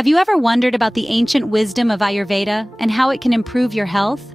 Have you ever wondered about the ancient wisdom of Ayurveda and how it can improve your health?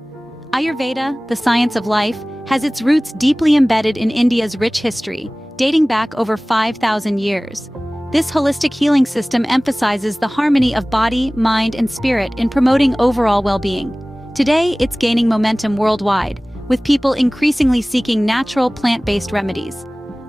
Ayurveda, the science of life, has its roots deeply embedded in India's rich history, dating back over 5,000 years. This holistic healing system emphasizes the harmony of body, mind, and spirit in promoting overall well-being. Today, it's gaining momentum worldwide, with people increasingly seeking natural plant-based remedies.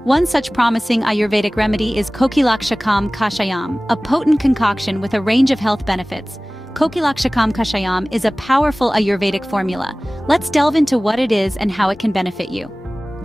One such promising Ayurvedic remedy is Kokilakshakam Kashayam, a potent concoction with a range of health benefits. Kokilakshakam Kashayam is a powerful Ayurvedic formula. Let's delve into what it is and how it can benefit you.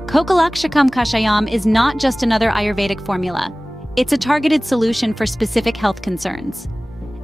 Kokilakshakam Kashayam is not just another Ayurvedic formula. It's a targeted solution for specific health concerns.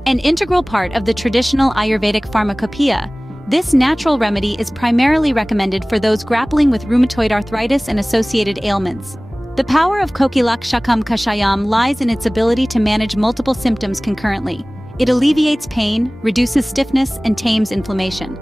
An integral part of the traditional Ayurvedic pharmacopoeia, this natural remedy is primarily recommended for those grappling with rheumatoid arthritis and associated ailments. The power of Kokilakshakam Kashayam lies in its ability to manage multiple symptoms concurrently. It alleviates pain, reduces stiffness, and tames inflammation.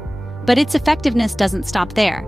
But its effectiveness doesn't stop there.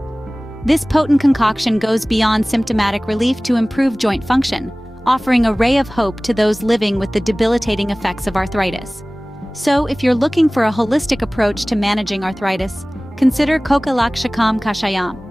This potent concoction goes beyond symptomatic relief to improve joint function, offering a ray of hope to those living with the debilitating effects of arthritis. So, if you're looking for a holistic approach to managing arthritis, consider Kokilakshakam Kashayam.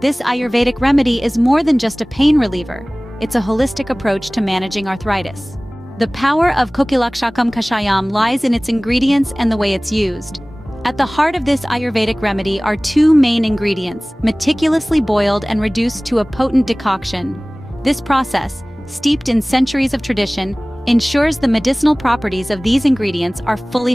This Ayurvedic remedy is more than just a pain reliever, it's a holistic approach to managing arthritis. The power of Kokilakshakam Kashayam lies in its ingredients and the way it's used. At the heart of this Ayurvedic remedy are two main ingredients, meticulously boiled and reduced to a potent decoction. This process, steeped in centuries of tradition, ensures the medicinal properties of these ingredients are fully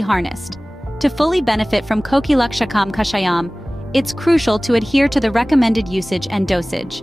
harnessed. To fully benefit from Kokilakshakam Kashayam, it's crucial to adhere to the recommended usage and dosage.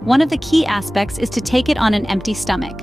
One of the key aspects is to take it on an empty stomach.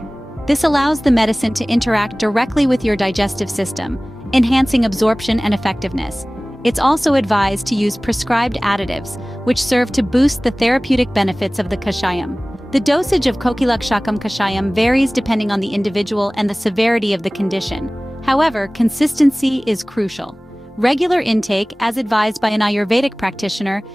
This allows the medicine to interact directly with your digestive system, enhancing absorption and effectiveness. It's also advised to use prescribed additives, which serve to boost the therapeutic benefits of the kashayam. The dosage of Kokilakshakam kashayam varies depending on the individual and the severity of the condition. However, consistency is crucial. Regular intake, as advised by an Ayurvedic practitioner,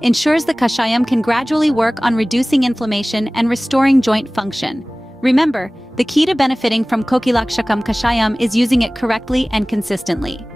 ensures the kashayam can gradually work on reducing inflammation and restoring joint function. Remember, the key to benefiting from Kokilakshakam kashayam is using it correctly and consistently.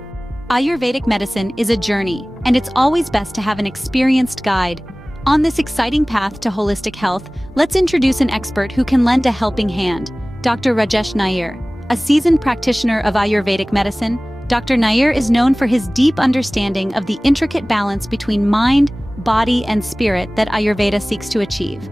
Ayurvedic medicine is a journey, and it's always best to have an experienced guide. On this exciting path to holistic health, let's introduce an expert who can lend a helping hand, Dr. Rajesh Nair. A seasoned practitioner of Ayurvedic medicine, Dr. Nair is known for his deep understanding of the intricate balance between mind, body, and spirit that Ayurveda seeks to achieve.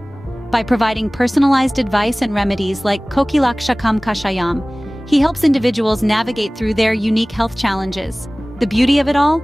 By providing personalized advice and remedies like Kokilakshakam Kashayam, he helps individuals navigate through their unique health challenges. The beauty of it all?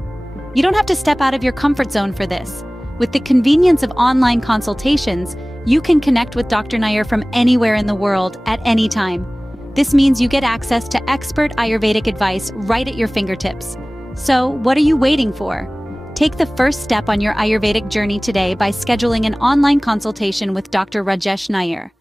You don't have to step out of your comfort zone for this. With the convenience of online consultations, you can connect with Dr. Nair from anywhere in the world at any time. This means you get access to expert Ayurvedic advice right at your fingertips. So, what are you waiting for? Take the first step on your Ayurvedic journey today by scheduling an online consultation with Dr. Rajesh Nair.